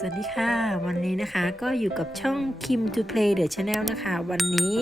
สวัสดีค่ะ วันนี้นะคะก็อยู่กับช่อง Kim to Play the Channel นะคะ วันนี้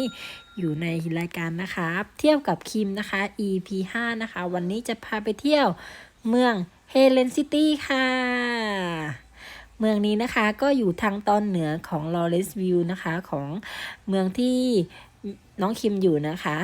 อยู่ในรายการนะคะ เที่ยวกับคิมนะคะ EP 5 นะคะ วันนี้จะพาไปเที่ยวเมืองเฮเลนซิตี้ค่ะ เมืองนี้นะคะก็อยู่ทางตอนเหนือของลอเรสวิวนะคะ ของเมืองที่น้องคิมอยู่นะคะ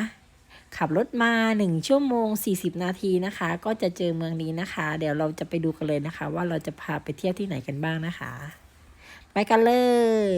ขับรถมา 1 ชั่วโมง 40 นาทีนะคะ ก็จะเจอเมืองนี้นะคะ เดี๋ยวเราจะไปดูกันเลยนะคะ ว่าเราจะพาไปเที่ยวที่ไหนกันบ้างนะคะ ไปกันเลย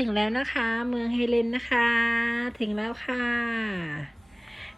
ถึงแล้วนะคะ เมืองเฮเลนนะคะ ถึงแล้วค่ะ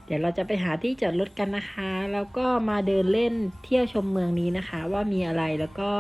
เดี๋ยวเราจะไปหาที่จอดรถกันนะคะ แล้วก็มาเดินเล่นเที่ยวชมเมืองนี้นะคะ ว่ามีอะไรแล้วก็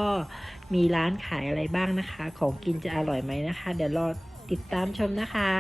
มีร้านขายอะไรบ้างนะคะ ของกินจะอร่อยไหมนะคะ เดี๋ยวรอติดตามชมนะคะ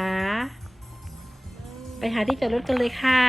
ไปหาที่จอดรถกันเลยค่ะ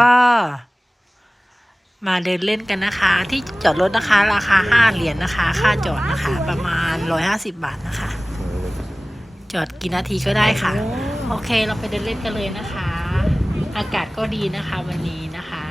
ก็มาเดินเล่นกันนะคะ ที่จอดรถนะคะ ราคาห้าเหรียญนะคะ ค่าจอดนะคะ ประมาณร้อยห้าสิบบาทนะคะ จอดกี่นาทีก็ได้ค่ะ โอเคเราไปเดินเล่นกันเลยนะคะ อากาศก็ดีนะคะวันนี้นะคะ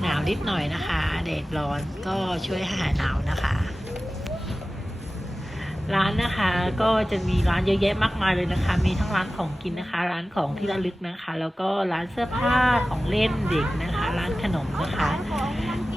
หนาวนิดหน่อยนะคะแดดร้อนก็ช่วยหายหนาวนะคะ ร้านนะคะก็จะมีร้านเยอะแยะมากมายเลยนะคะ มีทั้งร้านของกินนะคะ ร้านของที่ระลึกนะคะ แล้วก็ร้านเสื้อผ้าของเล่นเด็กนะคะ ร้านขนมนะคะ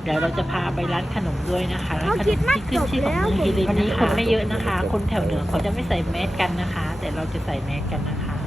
เดี๋ยวเราจะพาไปร้านขนมด้วยนะคะร้านขนมที่ขึ้นชื่อของเมืองฮิรินนี้คนไม่เยอะนะคะ คนแถวเหนือเขาจะไม่ใส่แมสกันนะคะ แต่เราจะใส่แมสกันนะคะ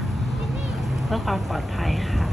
เพื่อความปลอดภัยค่ะ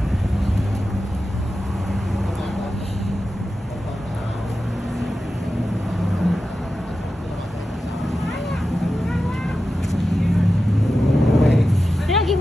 เรื่องคิด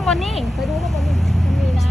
ขึ้นมาบนว่าบนนี่ไปดูข้างบนนี่มันมีน้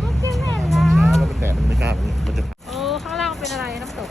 ไม่ใช่แม่นะช้าแล้วมันแดดมันไม่กล้ามันมันจะำโอ้ข้างล่างเป็นอะไรน้ำตก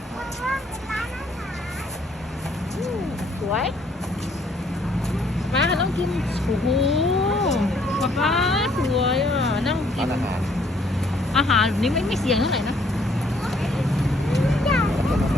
อืมสวย มาค่ะน้องกิมโอ้โหป๊าป๊าสวยอะนั่งกิร้านนอาหารอาหารแบบนี้ไม่ไม่เสี่ยงเท่าไหร่นะแล้วก็มาไป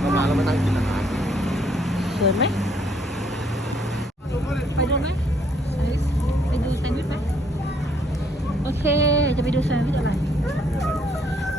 เรามาแล้วมานั่งกินอาหารสวยไหมไปดูไหมไปดูแซนด์วิชไหมโอเค จะ ไปดูแซนด์วิชอะไร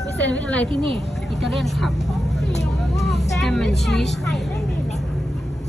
มีแซนด์วิชอะไรที่นี่ อิตาเลียนขับแฮมแอนด์ชีส ไข่เล่นดิเนี่ย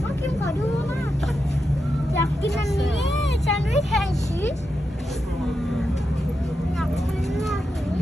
น้องกิมขอดูมาก อยากกินอันนี้แซนด์วิชแฮมชีสอยากกินมากเล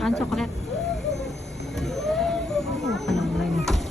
ยานช็อกโกแลตโอ้โหขนมอะไรเนี่ย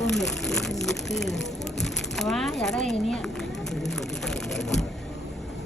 ต้นเด็กเป็นบุฟเฟ่ต์แต่ว่าอยากได้อันเนี้ย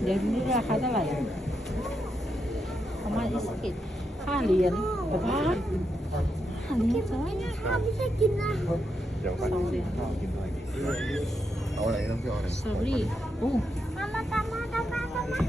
เดี๋ยวนี้ราคาเท่าไหร่ประมาณอิสกิตห้าเหรียญแต่ ว่าห้าเหรียญจ้ะข้าวไม่ใช่กินนะเดี๋ยวไปสองเหรียญกินอะไรเอาอะไรน้องพี่เอาอะไรสตรอเบอรี่โอ้มามาตามมาตามมาตามมา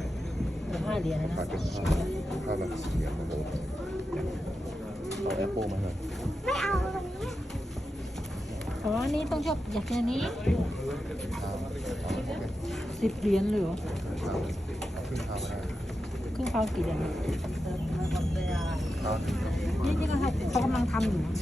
ห้าเหรียญนะขาดเป็นข้าวข้าวแบบเสียงโอ้โหเอาแอปเปิลมาเลยไม่เอาตรงนี้อ๋อนนี้ต้องชอบอยากกินอันนี้สิบเหรียญเลยเหรอข้าวเอาขึ้นข้าวมา ได้ครึ่งข้าวกี่เหรียญข้าวนี่นี่ก็เขาเขากำลังทำอยู่นะ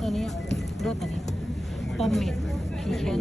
ตัวนี้รสอันนี้ปอมเมดพีเคน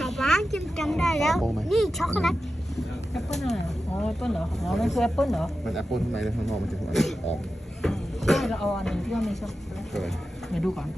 ป๊าป๊ากินจำได้แล้ว นี่ช็อกโกแลตแอปเปิ้ลอะไรอ๋อแอปเปิ้ลเหรออ๋อมันคือแอปเปิ้ลเหรอมันแอปเปิลข้างในและข้างนอกมันจะออกใช่เราเอาอันหนึ่งที่ว่ามีช็อกโกแลตเกินเดี๋ยวดูก่อน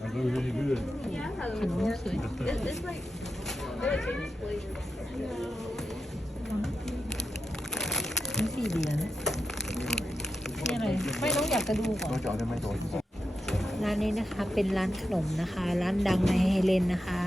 ขนมสวย นี่สี่เหรียญนี่อะไรไม่ต้องอยากจะดูก่อนต้องจะเอาได้ไหมตัวร้านนี้นะคะเป็นร้านขนมนะคะ ร้านดังในเฮเลนนะคะ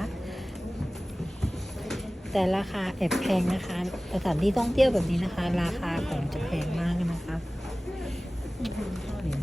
แต่ราคาแอบแพงนะคะสถานที่ท่องเที่ยวแบบนี้นะคะ ราคาของจะแพงมากนะคะห้าเหรียญ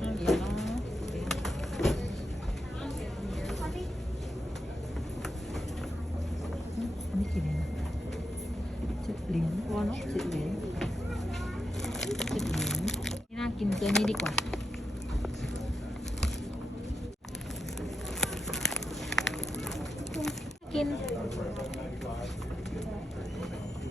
ห้าเหรียญเนาะอันนี้กี่เหรียญเจ็ดเหรียญพอเนาะเจ็ดเหรียญเจ็ดเหรียญนี่น่ากินตัวนี้ดีกว่ากิน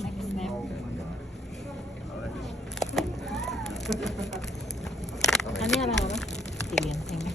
แม็กซ์แม็กอันนี้อะไรวะสี่เหรียญเองไหม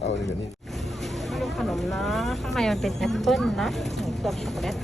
เอาเลยแบบนี้ไม่รู้ขนมนะข้างในมันเป็นแอปเปิ้ลนะหนูตัวช็อกโกแลต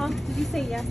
ฮะดิสิยะ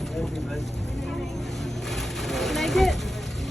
Like it?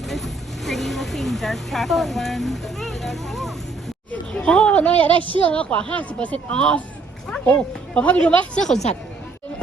This pretty looking dark chocolate one. โอ้น้องอยากได้เสื้อมากกว่า 50% off โอ้ขอพาไปดูไหมเสื้อขนสัตว์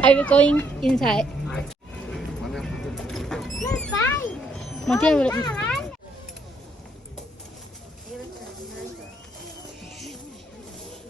I will going inside มาเที่ยวหน้าร้าน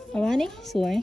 เอาว่านี่สวย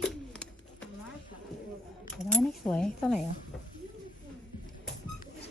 เอาว่านี่สวยเท่าไหร่อะ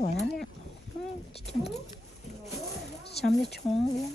วยนะเนี่ยช้ำจะชงเลย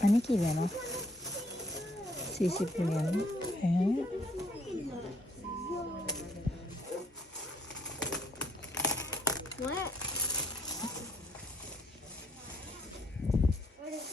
อันนี้กี่เหรียญเนาะสี่สิบเหรียญแพง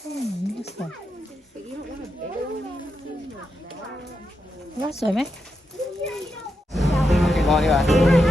อืมนี่สวยว่าสวยไหมกินรอดีกว่า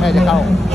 แม่จะเข้ามา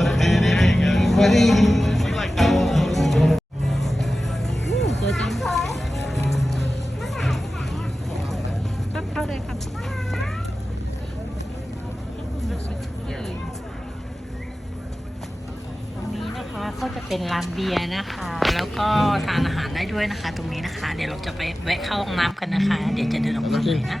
ก็จะเป็นร้านเบียร์นะคะ แล้วก็ทานอาหารได้ด้วยนะคะ ตรงนี้นะคะ เดี๋ยวเราจะไปแวะเข้าห้องน้ำกันนะคะ เดี๋ยวจะเดินออกมาเลยนะ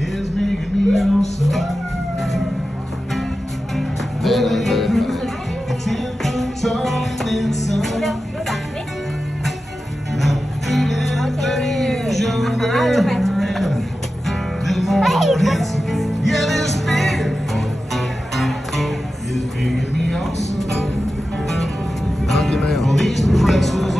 is making me awesome. Well, it grew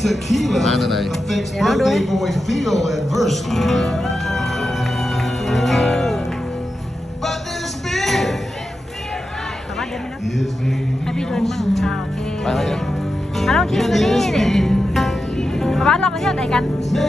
tequila Ah, no, no. affects birthday boy feel adversely. But this beer แต่ว่าเดินไม่ได้ is making ให้พี่ me เดินบ้าง awesome. อ่าโอเค ไปแล้วเนี่ย อ่ะเราเที่ยว Yeah, ที่นี่ this นี่ beer ป้าบ้านเรามาเที่ยวไหนกัน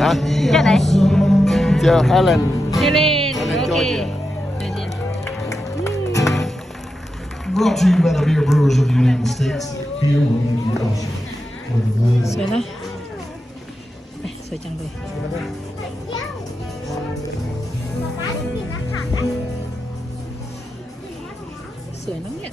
ฮะ making me เที่ยวไหน awesome. เที่ยวไฮแลนด์ เที่ยวเลน Helen โอเค Georgia เดี๋ยวเดี๋ยว Brought to you by the beer brewers of the United States. Beer will make you awesome. For the ones สวยนะ วยจังเลยสวยน้องเนี่ย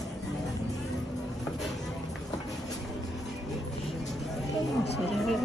สวยจังเลย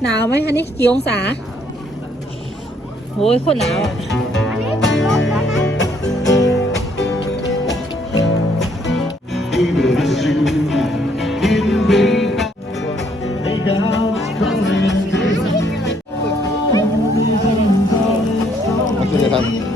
เหนาวไหมคะนี่กี่องศาโอ้ยคนหนาวอะ Thank you.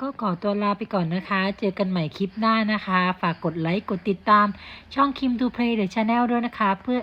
ก็ขอตัวลาไปก่อนนะคะ เจอกันใหม่คลิปหน้านะคะ ฝากกดไลค์ กดติดตาม ช่อง Kim to Play the Channel ด้วยนะคะ เพื่อ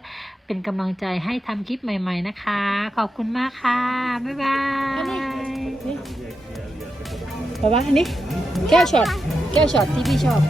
เป็นกำลังใจให้ทำคลิปใหม่ ๆนะคะ ขอบคุณมากค่ะ บ๊ายบายป๊าป๊าอันนี้แก้วช็อต แก้วช็อตที่พี่ชอบ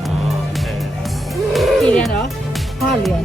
กี่เหรียญเหรอห้าเหรียญ